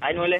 ไปนู่น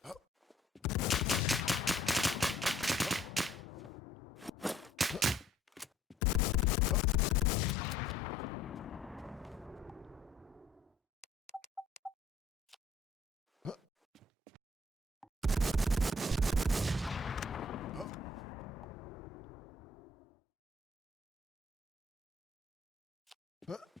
เ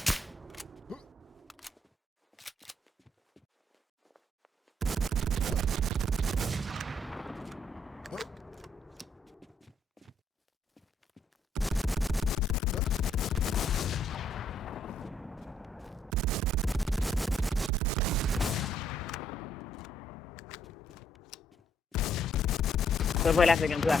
เพื่อนเพื่อนแรกเพื่อนกันเพื่อน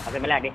เอาเป็นมาแรกดิ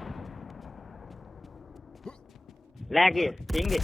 แรกดิทิ้งดิ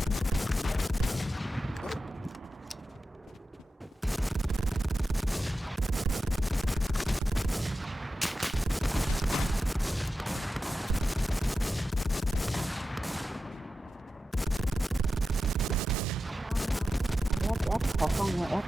แอปแอปขอกล้องหน่อยแอป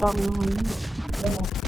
กล้องหน่อย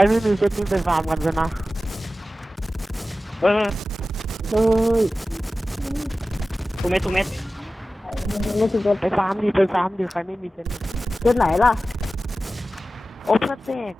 รไม่มีเซ็ตนี่ไปฟาร์มกันซะนะเฮ้ยเฮ้ยทุกเม็ดทุกเม็ดไม่ถึงจะไปฟาร์มดิไปฟาร์มดิใครไม่มีเซ็ตเซ็ตไหนล่ะ โอ้พระเจก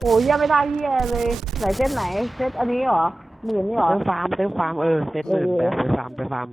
โอ้ยยังไม่ได้เยี่ยเลย ไหนเซ็ตไหน เซ็ตอันนี้เหรอหมื่นนี่เหรอไปฟาร์มไปฟาร์มเออเซตหมื่นเออแปดไปฟาร์มไปฟาร์ม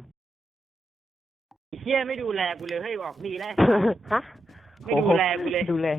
ไอ้เชี่ยไม่ดูแลกูเลยเฮ้ยบอกดีแล้วฮะไม่ดูแลกูเลยดูแล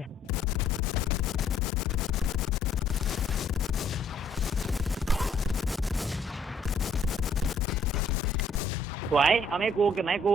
วยเอาไหมกูเก็บไหมกู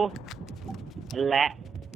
และ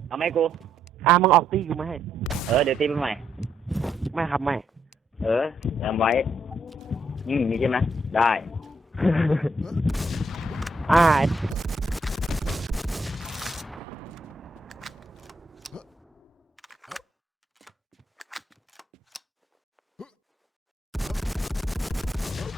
เอาไหมกู อะมึงออกตีกูมาให้เออเดี๋ยวตีไปใหม่ ไม่ครับไม่ เออจำไว้อืมมีใช่ไหมได้ อ่า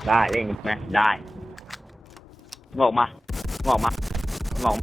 ได้เล่นอีกไหมได้งอกมางอกมา งอก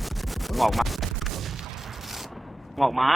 งอกมางอกมา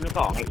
เป็นสองอีก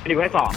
ไปดูให้สอง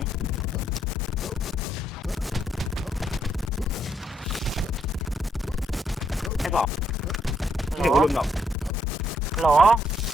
ไม่ถึงรุ่นหรอกหรอ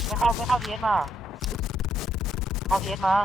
ไม่เข้าไม่เข้าทีเอสมา เข้าทีเอสมา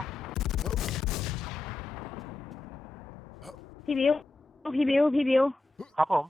พี่บิวพี่บิวพี่บิวครับผม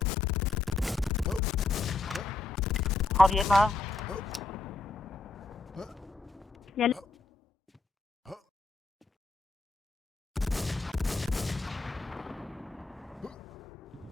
เข้าทีเอสมา อย่า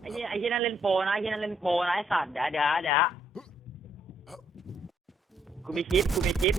ไอ้เหี้ยไอ้ที่นั่นเล่นโปรนะไอ้ที่นั่นเล่นโปรนะไอ้สัตว์เดี๋ยวเดี๋ยวเดี๋ยว กูมีคลิปกูมีคลิป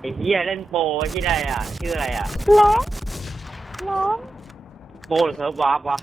ไอ้เหี้ยเล่นโปรไอ้ที่ใดอะ ชื่ออะไรอะ ร้องร้องโปรหรือเซิร์ฟวาร์ปวะ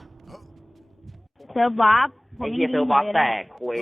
เซิร์ฟวาร์ปผมไอ้ยังเหี้ยเซิร์ฟวาร์ปยิงแตเลยกคุย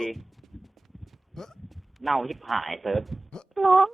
เน่าชิบหายเซิร์ฟร้อง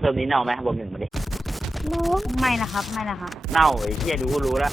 เซิร์ฟนี้เน่าไหมบวกหนึ่งมาดิร้องไม่นะครับ ไม่นะครับ เน่าไอ้เหี้ยดูก็รู้แล้ว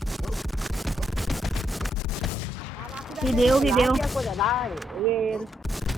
พี่บิวพี่บิว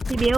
พี่บิว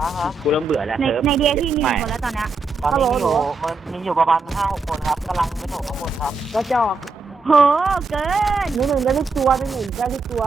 อ่าฮะกูเริ่มเบื่อแล้วในเซิร์ฟในเดียที่มีใหม่คนแล้วตอนเนี้ย ตอนนี้มีอยู่มันมีอยู่ประมาณห้าหกคนครับกำลังไปโถข้างบนครับกระจอกโหเกิน หนึ่งหนึ่งได้ทุกตัวหนึ่งหนึ่งได้ทุกตัว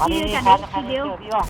อันนี้พี่นี่กันคันพี่คันเดีนี้ยวเจอพี่ป่ะ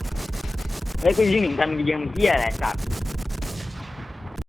เฮ้ยกูยิงหนึ่งกันมึงยิงเฮียอะไรสัตว์